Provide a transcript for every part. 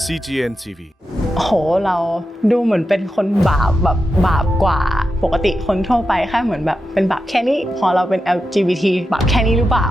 CGN TV โหเราดูเหมือนเป็นคนบาปแบบบาปกว่าปกติคนทั่วไปแค่เหมือนแบบเป็นบาปแค่นี้ พอเราเป็น LGBT บาปแค่นี้หรือเปล่า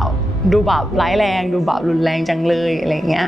ดูบาปร้ายแรง ดูบาปรุนแรงจังเลยอะไรเงี้ย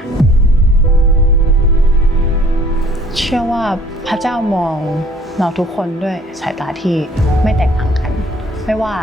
เชื่อว่าพระเจ้ามองเราทุกคนด้วยสายตาที่ไม่แตกต่างกัน ไม่ว่า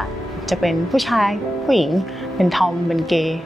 จะเป็นผู้ชายผู้หญิง เป็นทอมเป็นเกย์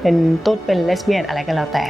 เป็นตุ๊ดเป็นเลสเบี้ยนอะไรก็แล้วแต่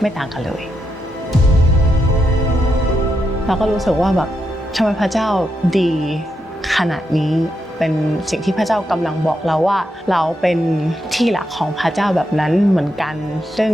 ไม่ต่างกันเลย เราก็รู้สึกว่าแบบทำไมพระเจ้าดีขนาดนี้เป็นสิ่งที่พระเจ้ากำลังบอกเราว่า เราเป็นที่รักของพระเจ้าแบบนั้นเหมือนกัน ซึ่ง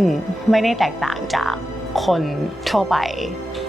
ไม่ได้แตกต่างจากคนทั่วไป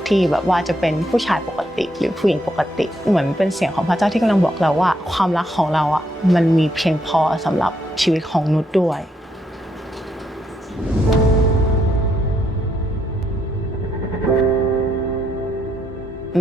ที่แบบว่าจะเป็นผู้ชายปกติหรือผู้หญิงปกติ เหมือนเป็นเสียงของพระเจ้าที่กำลังบอกเราว่า ความรักของเราอะมันมีเพียงพอสำหรับชีวิตของนุชด้วย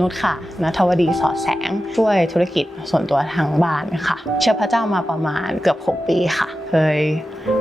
นุชค่ะนัทวดีสอดแสง ช่วยธุรกิจส่วนตัวทางบ้านค่ะเชื่อพระเจ้ามาประมาณเกือบ 6 ปีค่ะ เคย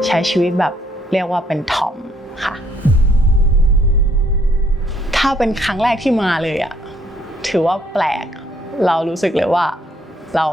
ใช้ชีวิตแบบเรียกว่าเป็นทอมค่ะ ถ้าเป็นครั้งแรกที่มาเลยอะถือว่าแปลก เรารู้สึกเลยว่าเรา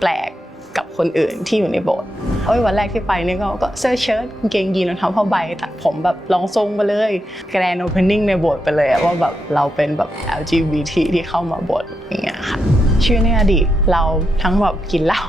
แปลก กับคนอื่นที่อยู่ในโบสถ์เอ้ยวันแรกที่ไปเนี่ก็ก็เสื้อเชิ้ตกางเกงยีนรองเท้าผ้าใบตัดผมแบบลองทรงไปเลยแกรนโอเพนนิ่งในโบสถ์ไปเลยว่าแบบเราเป็นแบบ LGBT ที่เข้ามาโบสถ์อย่างเงี้ยค่ะชีวิตในอดีตเราทั้งแบบกินเหล้า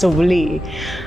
สูบบุหรี่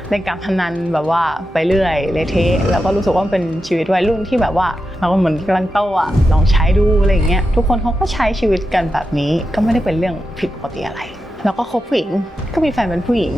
เล่นการพนันแบบว่าไปเรื่อยเละเทะแล้วก็รู้สึกว่าเป็นชีวิตวัยรุ่นที่แบบว่าเราก็เหมือนกำลังโตอะลองใช้ดูอะไรอย่างเงี้ยทุกคนเขาก็ใช้ชีวิตกันแบบนี้ก็ไม่ได้เป็นเรื่องผิดปกติอะไร แล้วก็คบผู้หญิงก็มีแฟนเป็นผู้หญิง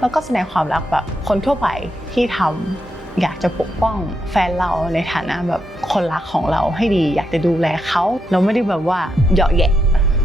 แล้วก็แสดงความรักแบบคนทั่วไปที่ทำอยากจะปกป้องแฟนเราในฐานะแบบคนรักของเราให้ดี อยากจะดูแลเขาเราไม่ได้แบบว่าเหยาะแยะ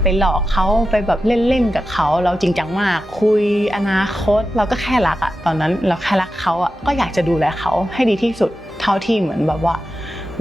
ไปหลอกเขาไปแบบเล่นๆกับเขา เราจริงจังมาก คุยอนาคต เราก็แค่รักอะตอนนั้นเราแค่รักเขาอะก็อยากจะดูแลเขาให้ดีที่สุดเท่าที่เหมือนแบบว่า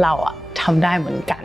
เราอะทำได้เหมือนกัน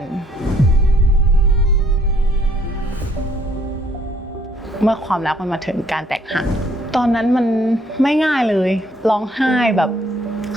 เมื่อความรักมันมาถึงการแตกหัก ตอนนั้นมันไม่ง่ายเลยร้องไห้แบบ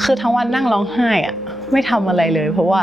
คือทั้งวันนั่งร้องไห้อะไม่ทำอะไรเลย เพราะว่า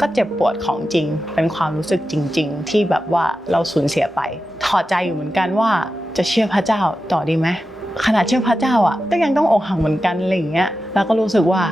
ก็เจ็บปวดของจริง เป็นความรู้สึกจริง ๆ ที่แบบว่าเราสูญเสียไปถอดใจอยู่เหมือนกันว่าจะเชื่อพระเจ้าต่อดีไหมขนาดเชื่อพระเจ้าอะก็ยังต้องอกหักเหมือนกันอะไรอย่างเงี้ยแล้วก็รู้สึกว่า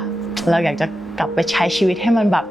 เราอยากจะกลับไปใช้ชีวิตให้มันแบบ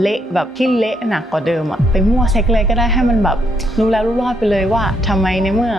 เละแบบที่เละหนักกว่าเดิมอะไปมั่วเซ็กเลยก็ได้ให้มันแบบรู้แล้วรู้รอดไปเลยว่าทำไมในเมื่อ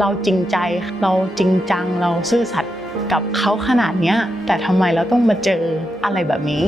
เราจริงใจเราจริงจังเราซื่อสัตย์กับเขาขนาดเนี้ย แต่ทำไมเราต้องมาเจออะไรแบบนี้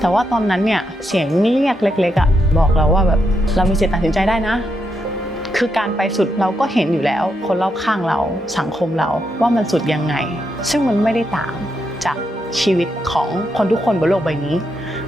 แต่ว่าตอนนั้นเนี่ยเสียงเรียกเล็กๆอะบอกเราว่าแบบเรามีสิทธิ์ตัดสินใจได้นะ คือการไปสุดเราก็เห็นอยู่แล้ว คนรอบข้างเราสังคมเราว่ามันสุดยังไง ซึ่งมันไม่ได้ต่างจากชีวิตของคนทุกคนบนโลกใบนี้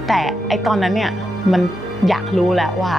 แต่ไอตอนนั้นเนี่ยมันอยากรู้แล้วว่า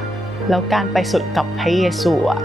แล้วการไปสุดกับพระเยซูอะ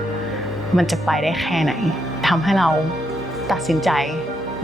มันจะไปได้แค่ไหนทำให้เราตัดสินใจ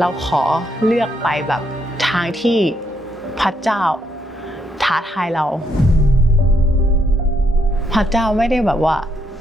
เราขอเลือกไปแบบทางที่พระเจ้าท้าทายเรา พระเจ้าไม่ได้แบบว่า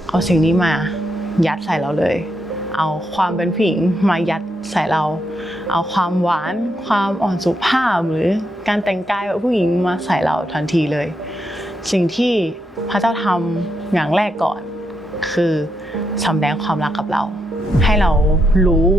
เอาสิ่งนี้มายัดใส่เราเลย เอาความเป็นผู้หญิงมายัดใส่เรา เอาความหวาน ความอ่อนสุภาพหรือการแต่งกายแบบผู้หญิงมาใส่เราทันทีเลย สิ่งที่พระเจ้าทำอย่างแรกก่อน คือสำแดงความรักกับเรา ให้เรารู้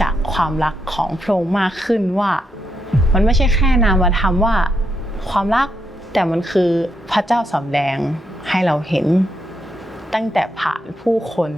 จากความรักของพระองค์มากขึ้นว่า มันไม่ใช่แค่นามธรรมว่า ความรักแต่มันคือพระเจ้าสำแดงให้เราเห็น ตั้งแต่ผ่านผู้คน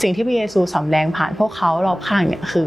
สิ่งที่พระเยซูสำแดงผ่านพวกเขารอบข้างเนี่ยคือ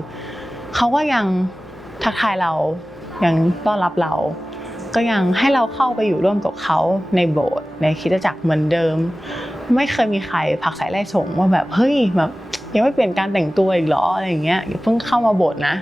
เขาก็ยังทักทายเรายังต้อนรับเรา ก็ยังให้เราเข้าไปอยู่ร่วมกับเขาในโบสถ์ในคริสตจักรเหมือนเดิม ไม่เคยมีใครผักสายไล่ส่งว่าแบบเฮ้ยแบบยังไม่เปลี่ยนการแต่งตัวอีกเหรออะไรอย่างเงี้ยเพิ่งเข้ามาโบสถ์นะ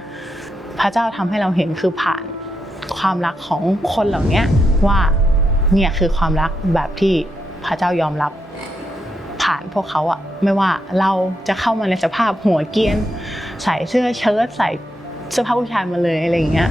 พระเจ้าทำให้เราเห็นคือผ่านความรักของคนเหล่านี้ว่าเนี่ยคือความรักแบบที่พระเจ้ายอมรับผ่านพวกเขาอะไม่ว่าเราจะเข้ามาในสภาพหัวเกียน ใส่เสื้อเชิ้ตใส่เสื้อผ้าผู้ชายมาเลยอะไรอย่างเงี้ย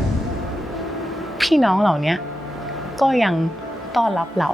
พี่น้องเหล่านี้ก็ยังต้อนรับเรา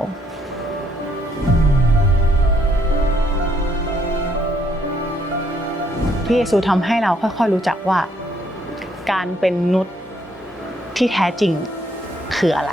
พระเยซูทำให้เราค่อยๆรู้จักว่า การเป็นนุษย์ที่แท้จริงคืออะไร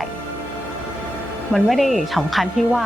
มันไม่ได้สำคัญที่ว่า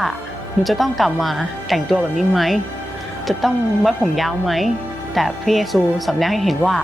หนูจะต้องกลับมาแต่งตัวแบบนี้ไหม จะต้องไว้ผมยาวไหม แต่พระเยซูสำแดงให้เห็นว่า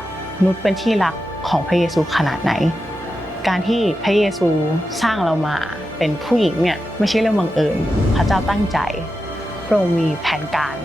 นุชเป็นที่รักของพระเยซูขนาดไหน การที่พระเยซูสร้างเรามาเป็นผู้หญิงเนี่ยไม่ใช่เรื่องบังเอิญ พระเจ้าตั้งใจพระองค์มีแผนการ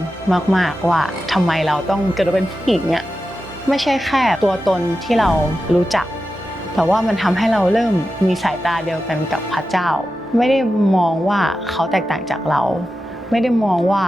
มาก ๆ ว่าทำไมเราต้องเกิดเป็นผู้หญิงเนี่ยไม่ใช่แค่ตัวตนที่เรารู้จัก แต่ว่ามันทำให้เราเริ่มมีสายตาเดียวกันกับพระเจ้า ไม่ได้มองว่าเขาแตกต่างจากเรา ไม่ได้มองว่า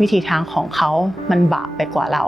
วิธีทางของเขามันบาปไปกว่าเรา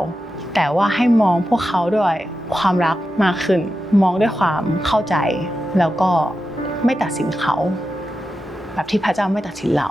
แต่ว่าให้มองพวกเขาด้วยความรักมากขึ้น มองด้วยความเข้าใจ แล้วก็ไม่ตัดสินเขา แบบที่พระเจ้าไม่ตัดสินเรา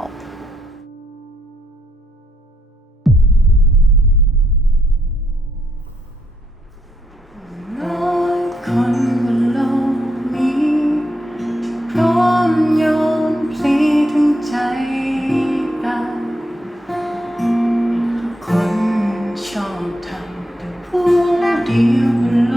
เดียวบนโล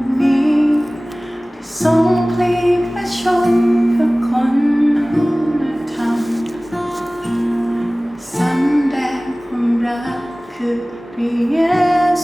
กนี้ที่ทรงพลีพระชนเพื่อคนทำสำแดงความรักคือพระเย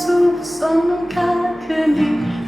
ซูทรงค่าคืนนี้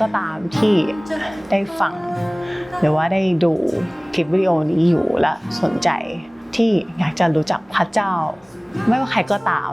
ก็ตามที่ได้ฟัง หรือว่าได้ดูคลิปวิดีโอนี้อยู่และสนใจที่อยากจะรู้จักพระเจ้า ไม่ว่าใครก็ตาม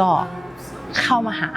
ก็เข้ามาหา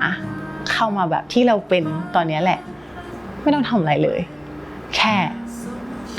เข้ามาแบบที่เราเป็นตอนนี้แหละ ไม่ต้องทำอะไรเลย แค่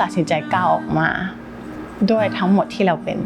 ตัดสินใจก้าวออกมา ด้วยทั้งหมดที่เราเป็น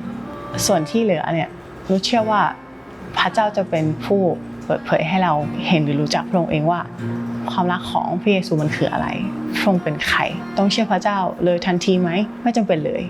ส่วนที่เหลือเนี่ยรู้เชื่อว่าพระเจ้าจะเป็นผู้เปิดเผยให้เราเห็นหรือรู้จักพระองค์เองว่า ความรักของพระเยซูมันคืออะไรพระองค์เป็นใคร ต้องเชื่อพระเจ้าเลยทันทีไหม ไม่จำเป็นเลย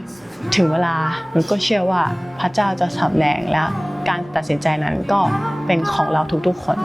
ถึงเวลาหนูก็เชื่อว่าพระเจ้าจะสำแดงและการตัดสินใจนั้นก็เป็นของเราทุกๆคน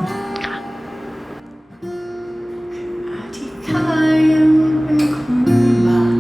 ค่ะที่ข้ายังเป็นคนบาป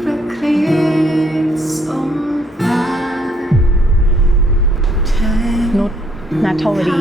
พระคริสต์ทรงตายแทนนุชนัทวดี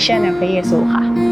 เชื่อในพระเยซูค่ะข